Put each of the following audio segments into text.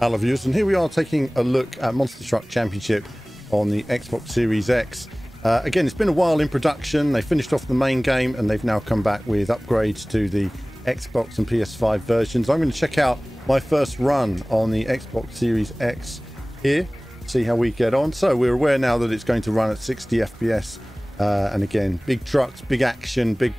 Hello viewers, and here we are taking a look at Monster Truck Championship on the Xbox Series X. Uh, again, it's been a while in production. They finished off the main game and they've now come back with upgrades to the Xbox and PS5 versions. I'm going to check out my first run on the Xbox Series X here, see how we get on. So we're aware now that it's going to run at 60 FPS. Uh, and again, big trucks, big action, big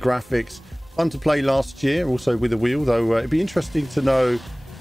graphics. Fun to play last year, also with a wheel, though uh, it'd be interesting to know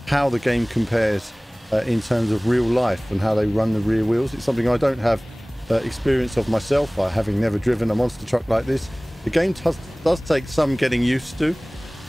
how the game compares uh, in terms of real life and how they run the rear wheels. It's something I don't have uh, experience of myself, uh, having never driven a monster truck like this. The game does, does take some getting used to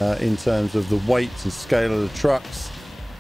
uh, in terms of the weight and scale of the trucks.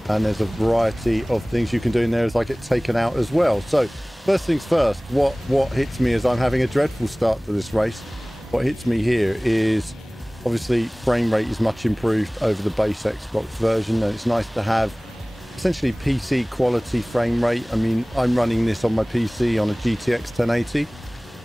And there's a variety of things you can do in there as I get taken out as well. So first things first, what, what hits me is I'm having a dreadful start to this race. What hits me here is obviously frame rate is much improved over the base Xbox version and it's nice to have essentially PC quality frame rate. I mean, I'm running this on my PC on a GTX 1080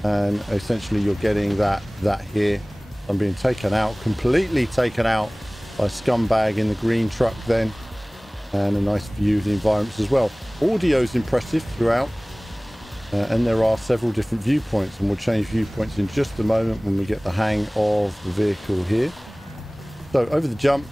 and essentially you're getting that that here. I'm being taken out, completely taken out by Scumbag in the green truck then and a nice view of the environments as well. Audio is impressive throughout uh, and there are several different viewpoints and we'll change viewpoints in just a moment when we get the hang of the vehicle here. So over the jump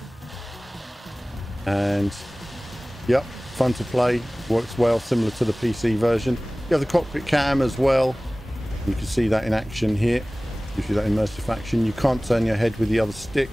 and Yep, fun to play, works well, similar to the PC version. You have the cockpit cam as well. You can see that in action here. Gives you that immersive action. You can't turn your head with the other stick.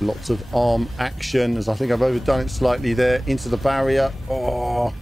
Lots of arm action, as I think I've overdone it slightly there. Into the barrier. Oh,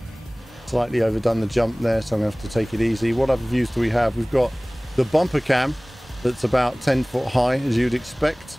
slightly overdone the jump there, so I'm going to have to take it easy. What other views do we have? We've got the bumper cam that's about 10 foot high, as you'd expect.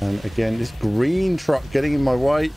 And again, this green truck getting in my way.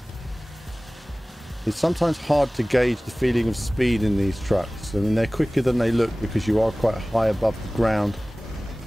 It's sometimes hard to gauge the feeling of speed in these trucks. I mean, they're quicker than they look because you are quite high above the ground.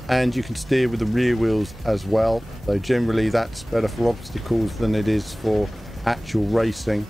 And you can steer with the rear wheels as well. Though generally that's better for obstacles than it is for actual racing.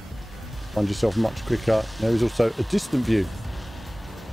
Find yourself much quicker. There is also a distant view.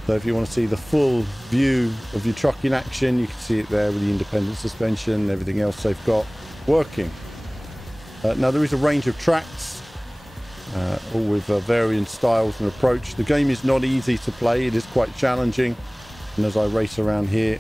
So if you want to see the full view of your truck in action, you can see it there with the independent suspension and everything else they've got working. Uh, now there is a range of tracks uh, all with uh, varying styles and approach. The game is not easy to play. It is quite challenging. And as I race around here,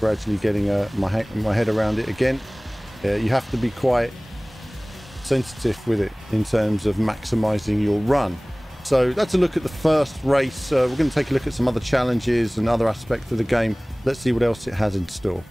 gradually getting uh, my, my head around it again, uh, you have to be quite sensitive with it in terms of maximizing your run. So that's a look at the first race. Uh, we're going to take a look at some other challenges and other aspects of the game. Let's see what else it has in store.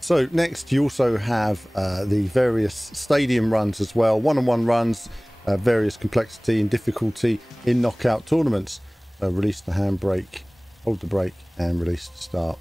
So next you also have uh, the various stadium runs as well, one-on-one -on -one runs uh, various complexity and difficulty in knockout tournaments. Uh, release the handbrake, hold the brake and release the start.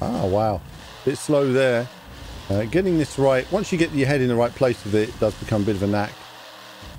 Ah, wow. Bit slow there. Uh, getting this right, once you get your head in the right place with it, it does become a bit of a knack.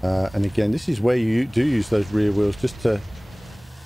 Uh, and again, this is where you do use those rear wheels just to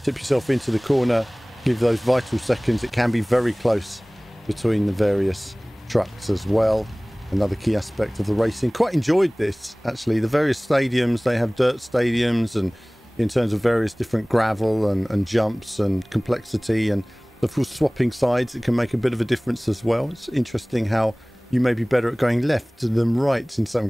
tip yourself into the corner, give those vital seconds. It can be very close between the various trucks as well another key aspect of the racing. Quite enjoyed this, actually. The various stadiums, they have dirt stadiums and in terms of various different gravel and, and jumps and complexity and of course swapping sides it can make a bit of a difference as well it's interesting how you may be better at going left than right in some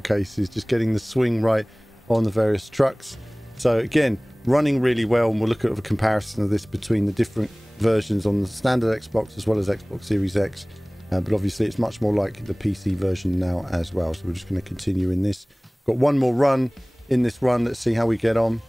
cases just getting the swing right on the various trucks so again running really well and we'll look at a comparison of this between the different versions on the standard xbox as well as xbox series x uh, but obviously it's much more like the PC version now as well. So we're just going to continue in this. Got one more run in this run. Let's see how we get on.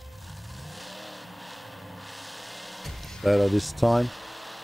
Better this time.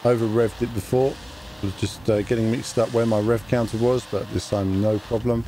Over revved it before. Was just uh, getting mixed up where my rev counter was, but this time no problem.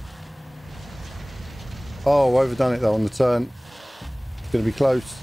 Oh, overdone it though on the turn. It's going to be close.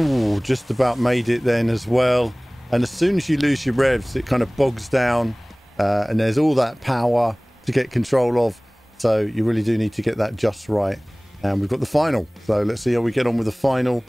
Ooh, just about made it then as well. And as soon as you lose your revs, it kind of bogs down uh, and there's all that power to get control of. So you really do need to get that just right. And we've got the final. So let's see how we get on with the final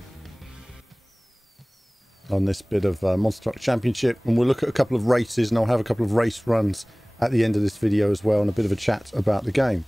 on this bit of uh, Monster Truck Championship. And we'll look at a couple of races and I'll have a couple of race runs at the end of this video as well and a bit of a chat about the game.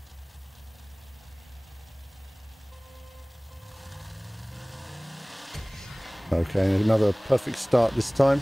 Okay, another perfect start this time.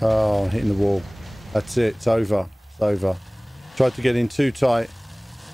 Oh, hitting the wall. That's it. It's over. It's over. Tried to get in too tight,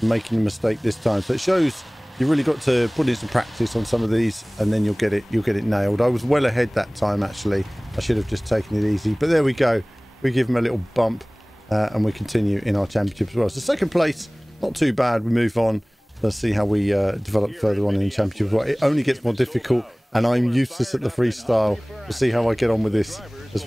making a mistake this time. So it shows you really got to put in some practice on some of these and then you'll get it you'll get it nailed. I was well ahead that time actually. I should have just taken it easy. But there we go. We give them a little bump uh, and we continue in our championship as well. So second place, not too bad. We move on. Let's see how we uh, develop further on in the championship. It only gets more difficult and I'm useless at the freestyle. We'll see how I get on with this as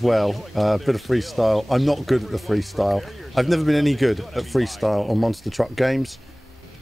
well. A uh, bit of freestyle. I'm not good at the freestyle. I've never been any good at freestyle on Monster Truck games.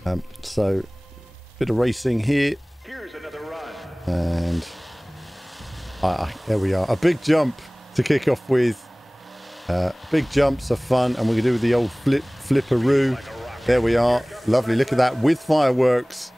Um, so, bit of racing here. And uh, there we are. A big jump to kick off with. Uh, big jumps are fun, and going to do the old flip flipperoo. There we are. Lovely. Look at that with fireworks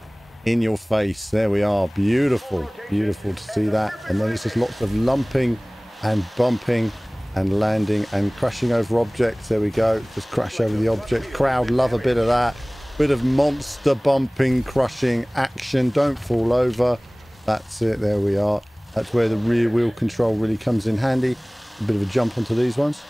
in your face. There we are. Beautiful. Beautiful to see that. And then it's just lots of lumping and bumping and landing and crashing over objects. There we go. Just crash over the object. Crowd love a bit of that. Bit of monster bumping, crushing action. Don't fall over. That's it. There we are. That's where the rear wheel control really comes in handy. A bit of a jump onto these ones.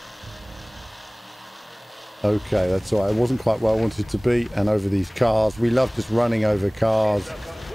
Okay, that's all right. It wasn't quite where I wanted to be. And over these cars. We love just running over cars.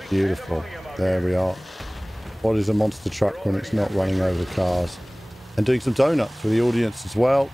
Beautiful. There we are. What is a monster truck when it's not running over cars? And doing some donuts for the audience as well.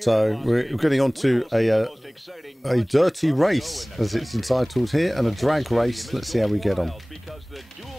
So we're getting on to a, uh, a dirty race, as it's entitled here, and a drag race. Let's see how we get on.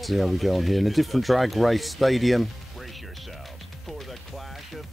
See how we go on here. In a different drag race stadium.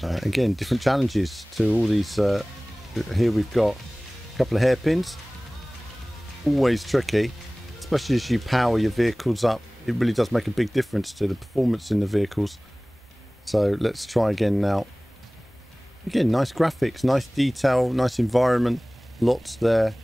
Uh, again, different challenges to all these. Uh, here we've got a couple of hairpins. Always tricky, especially as you power your vehicles up. It really does make a big difference to the performance in the vehicles. So let's try again now. Again, nice graphics, nice detail, nice environment, lots there.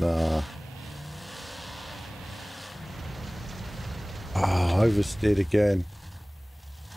Ah. Ah, oversteered again.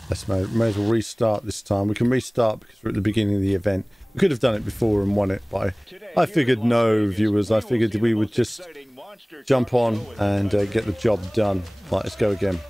Let's may, may as well restart this time. We can restart because we're at the beginning of the event. We could have done it before and won it, but I, I figured no viewers. I figured we would just jump on and uh, get the job done. Right, let's go again.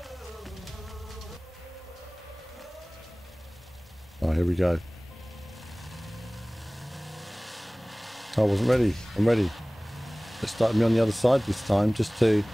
Oh, here we go. I wasn't ready. I'm ready. It started me on the other side this time, just to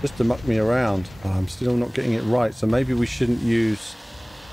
just to muck me around. Oh, I'm still not getting it right, so maybe we shouldn't use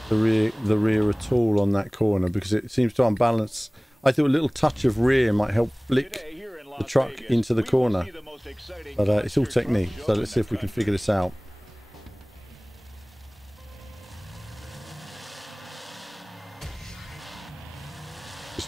the rear the rear at all on that corner because it seems to unbalance. I thought a little touch of rear might help flick the truck into the corner, but uh, it's all technique. So let's see if we can figure this out.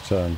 Turn.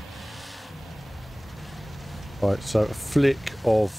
Right, so a flick of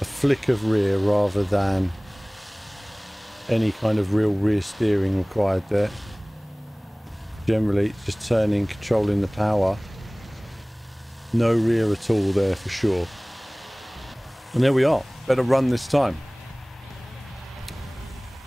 a flick of rear rather than any kind of real rear steering required there. Generally, just turning, controlling the power. No rear at all there for sure. And there we are. Better run this time.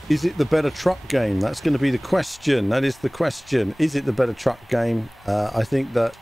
Is it the better truck game? That's going to be the question. That is the question. Is it the better truck game? Uh, I think that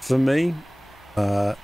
for me, uh,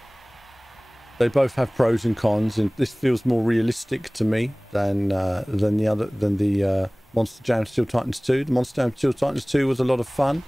they both have pros and cons, and this feels more realistic to me than uh, than the other than the uh, Monster Jam Steel Titans 2. The Monster Jam Steel Titans 2 was a lot of fun.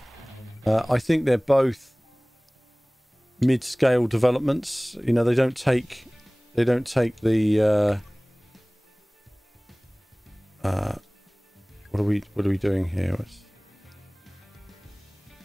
Uh, I think they're both mid-scale developments. You know, they don't take they don't take the uh, what are we what are we doing here? Let's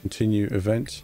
continue event.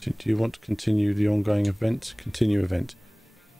Do you want to continue the ongoing event? Continue event.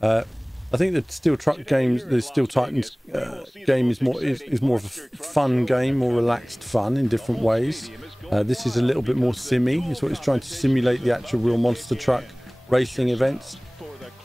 Uh, I think the Steel Truck games, the Steel Titans uh, game is more is, is more of a fun game, more relaxed fun in different ways. Uh, this is a little bit more simmy. It's what it's trying to simulate the actual real monster truck racing events.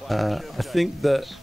Uh, I think that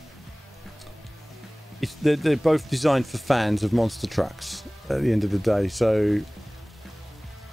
they're, they're both designed for fans of monster trucks at the end of the day. So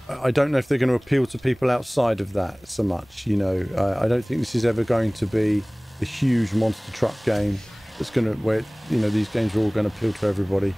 I don't know if they're going to appeal to people outside of that so much. You know, uh, I don't think this is ever going to be a huge monster truck game that's going to where you know these games are all going to appeal to everybody.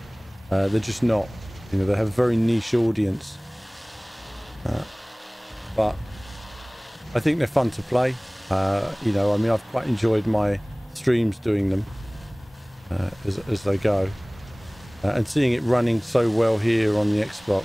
Uh, they're just not. You know, they have a very niche audience. Uh, but I think they're fun to play. Uh, you know, I mean, I've quite enjoyed my streams doing them. Uh, as, as they go. Uh, and seeing it running so well here on the Xbox.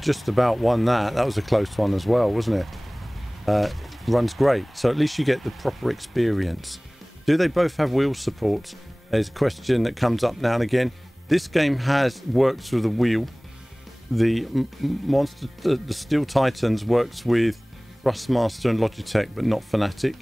Just about won that. That was a close one as well, wasn't it? Uh, runs great. So at least you get the proper experience. Do they both have wheel support? There's a question that comes up now and again. This game has works with a wheel. The monster, the, the Steel Titans works with Thrustmaster and Logitech, but not Fanatec.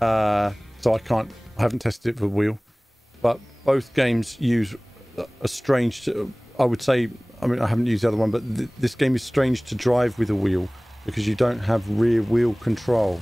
Uh, so I can't, I haven't tested it for wheel. But both games use a strange, I would say, I mean, I haven't used the other one, but th this game is strange to drive with a wheel because you don't have rear wheel control.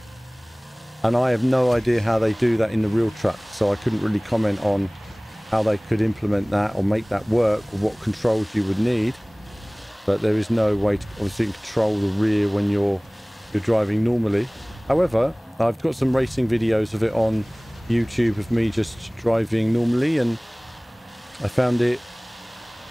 And I have no idea how they do that in the real truck, so I couldn't really comment on how they could implement that or make that work or what controls you would need. But there is no way to obviously control the rear when you're you're driving normally. However, I've got some racing videos of it on YouTube of me just driving normally and I found it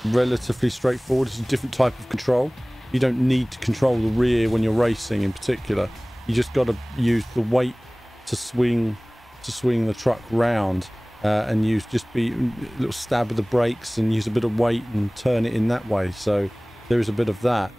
relatively straightforward. It's a different type of control. You don't need to control the rear when you're racing in particular. You just got to use the weight to swing to swing the truck round uh, and use just be a little stab of the brakes and use a bit of weight and turn it in that way. So there is a bit of that,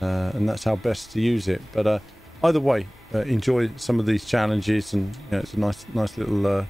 uh, and that's how best to use it. But uh, either way, uh, enjoy some of these challenges, and you know, it's a nice, nice little uh,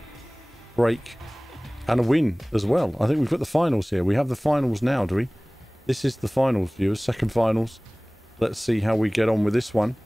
break and a win as well. I think we've got the finals here. We have the finals now, do we? This is the finals, viewers. Second finals. Let's see how we get on with this one.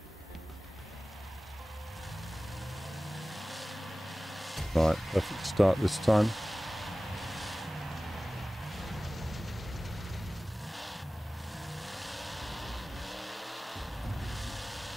Right, perfect start this time.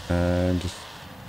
And just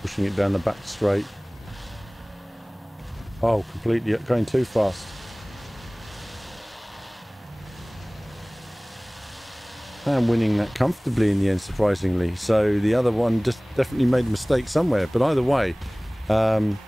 pushing it down the back straight. Oh, completely going too fast. And winning that comfortably in the end, surprisingly. So the other one just definitely made a mistake somewhere. But either way, um,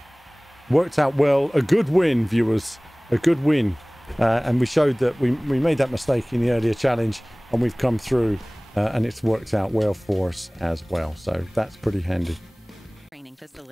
worked out well. A good win, viewers. A good win. Uh, and we showed that we, we made that mistake in the earlier challenge and we've come through uh, and it's worked out well for us as well. So that's pretty handy.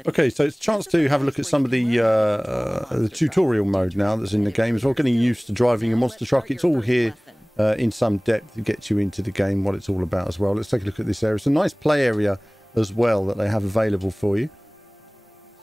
Okay, so it's a chance to have a look at some of the, uh, uh, the tutorial mode now that's in the game as well. Getting used to driving a monster truck. It's all here uh, in some depth to get you into the game, what it's all about as well. Let's take a look at this area. It's a nice play area as well that they have available for you.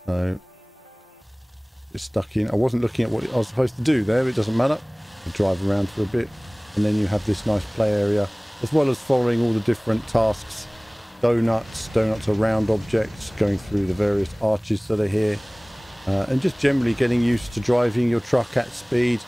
So it's stuck in. I wasn't looking at what I was supposed to do there. It doesn't matter. I drive around for a bit and then you have this nice play area as well as following all the different tasks. Donuts, donuts are round objects going through the various arches that are here uh, and just generally getting used to driving your truck at speed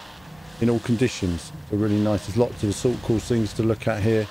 in all conditions. So really nice. There's lots of assault course things to look at here.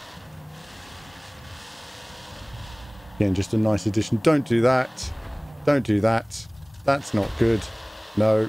Again, just a nice addition. Don't do that. Don't do that. That's not good. No,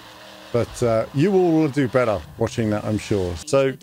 but uh, you all will do better watching that, I'm sure. So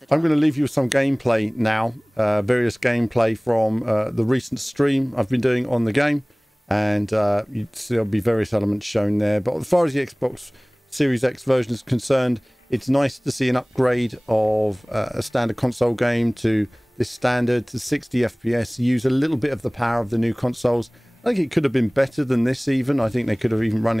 I'm going to leave you with some gameplay now, uh, various gameplay from uh, the recent stream I've been doing on the game. And uh, there'll be various elements shown there. But as far as the Xbox Series X version is concerned, it's nice to see an upgrade of uh, a standard console game to this standard to 60 FPS, use a little bit of the power of the new consoles I think it could have been better than this even. I think they could have even run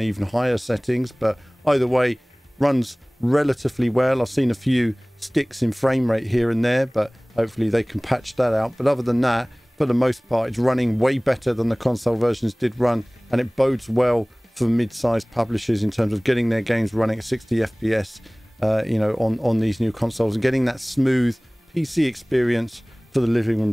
even higher settings, but either way, runs relatively well. I've seen a few sticks in frame rate here and there, but hopefully they can patch that out. But other than that, for the most part, it's running way better than the console versions did run, and it bodes well for mid-sized publishers in terms of getting their games running at 60 FPS, uh, you know, on on these new consoles and getting that smooth PC experience for the living room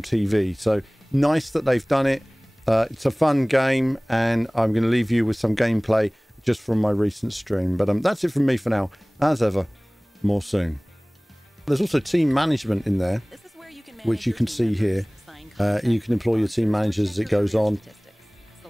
TV. So nice that they've done it. Uh, it's a fun game, and I'm going to leave you with some gameplay just from my recent stream. But um, that's it from me for now. As ever, more soon. There's also team management in there, you which you can see here. Uh, you can employ your team managers as it goes on.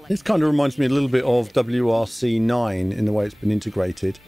This kind of reminds me a little bit of WRC9 in the way it's been integrated.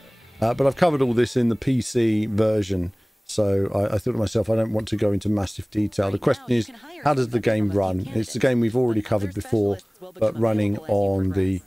Uh, but I've covered all this in the PC version. So I, I, thought to myself, I don't want to go into massive detail. The question is, how does the game run? It's the game we've already covered before, but running on the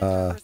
uh,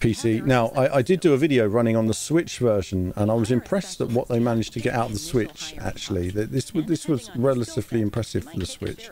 PC. Now, I, I, did do a video running on the Switch version, and I was impressed at what they managed to get out of the Switch, actually. This, this was relatively impressive for the Switch.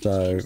So,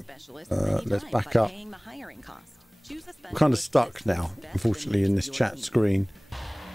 uh, let's back up. I'm kind of stuck now, unfortunately, in this chat screen.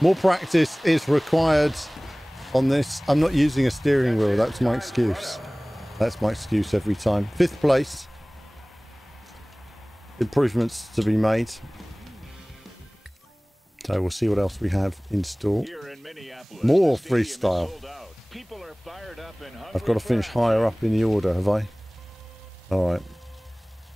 More practice is required on this. I'm not using a steering wheel. That's my excuse. That's my excuse every time. Fifth place. Improvements to be made. So we'll see what else we have in store. More freestyle. I've got to finish higher up in the order, have I? All right.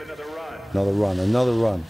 Another run. Another run. Another run.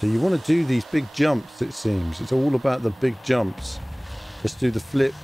So you want to do these big jumps, it seems. It's all about the big jumps. Let's do the flip.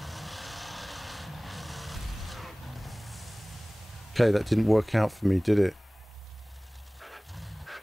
Okay, that didn't work out for me, did it?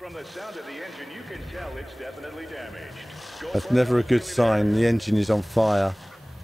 From the sound of the engine, you can tell it's definitely damaged. Go That's never a good sign. The engine is on fire.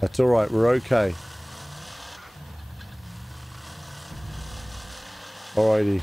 That's all right. We're okay. Alrighty.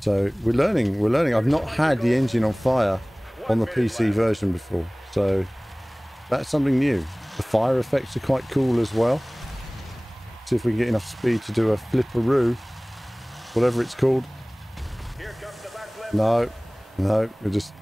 So we're learning. We're learning. I've not had the engine on fire on the PC version before. So that's something new. The fire effects are quite cool as well. See if we can get enough speed to do a flipperoo. Whatever it's called. No. No. We're just...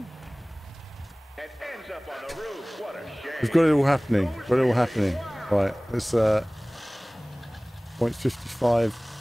We've got it all happening. We've Got it all happening. Right. Let's... Uh, points 55.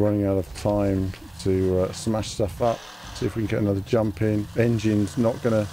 running out of time to uh, smash stuff up. See if we can get another jump in. Engine's not going to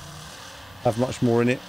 have much more in it.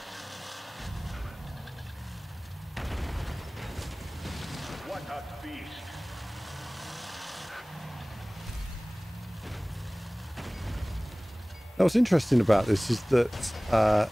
Now what's interesting about this is that uh,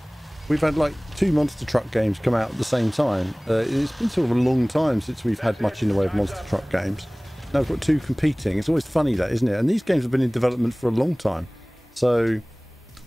we've had like two monster truck games come out at the same time. Uh, it's been sort of a long time since we've had much in the way of monster truck games. Now we've got two competing. It's always funny that, isn't it? And these games have been in development for a long time. So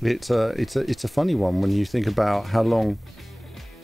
it's a, it's a, it's a funny one when you think about how long,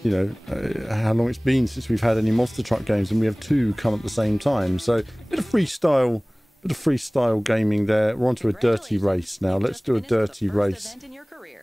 you know, uh, how long it's been since we've had any monster truck games and we have two come at the same time. So a bit of freestyle, bit of freestyle gaming there. We're onto a dirty race now. Let's do a dirty race.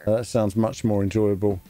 Uh, that sounds much more enjoyable.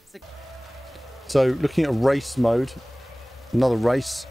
So looking at race mode, another race.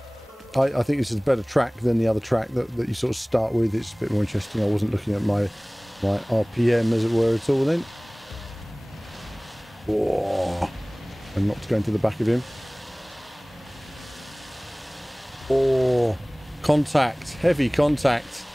I, I, think this is a better track than the other track that, that you sort of start with. It's a bit more interesting. I wasn't looking at my my RPM as it were at all then. Oh, and not going to go into the back of him. Oh, contact, heavy contact.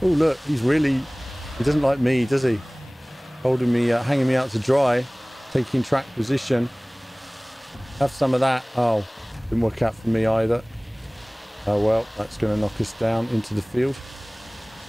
Oh look, he's really, he doesn't like me, does he? Holding me, uh, hanging me out to dry, taking track position. Have some of that. Oh, didn't work out for me either. Oh well, that's going to knock us down into the field.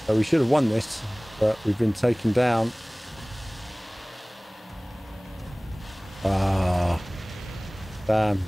So we should have won this, but we've been taken down. Ah, damn.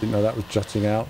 Didn't know that was jutting out.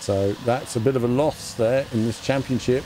So that's a bit of a loss there in this championship.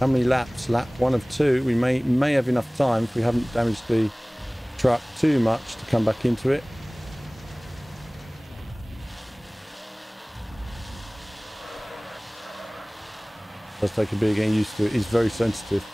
How many laps? Lap one of two. We may may have enough time if we haven't damaged the truck too much to come back into it. does take a bit of getting used to it. It's very sensitive.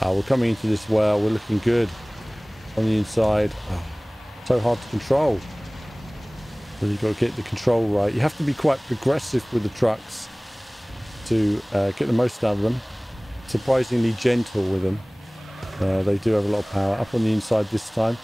Uh, we're coming into this well. We're looking good on the inside. Oh, so hard to control. You've got to get the control right. You have to be quite progressive with the trucks to uh, get the most out of them. Surprisingly gentle with them. Uh, they do have a lot of power. Up on the inside this time.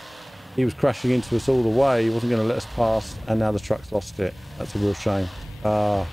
He was crashing into us all the way. He wasn't going to let us pass. And now the truck's lost it. That's a real shame. Ah.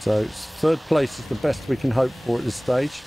So third place is the best we can hope for at this stage.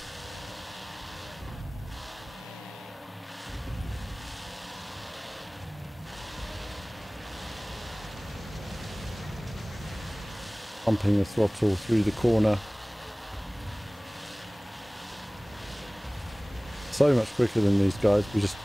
Pumping the throttle through the corner. So much quicker than these guys. We just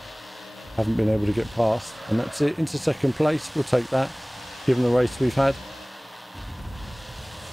haven't been able to get past. And that's it. Into second place. We'll take that, given the race we've had.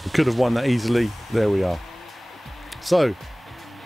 We could have won that easily. There we are. So,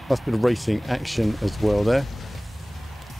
bit of racing action as well there.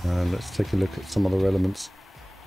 And let's take a look at some other elements.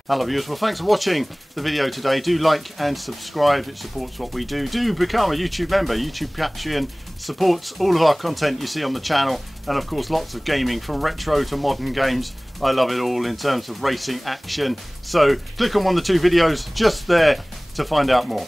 Hello viewers, well thanks for watching the video today. Do like and subscribe, it supports what we do. Do become a YouTube member. YouTube Patreon supports all of our content you see on the channel and of course lots of gaming from retro to modern games. I love it all in terms of racing action. So click on one of the two videos just there to find out more.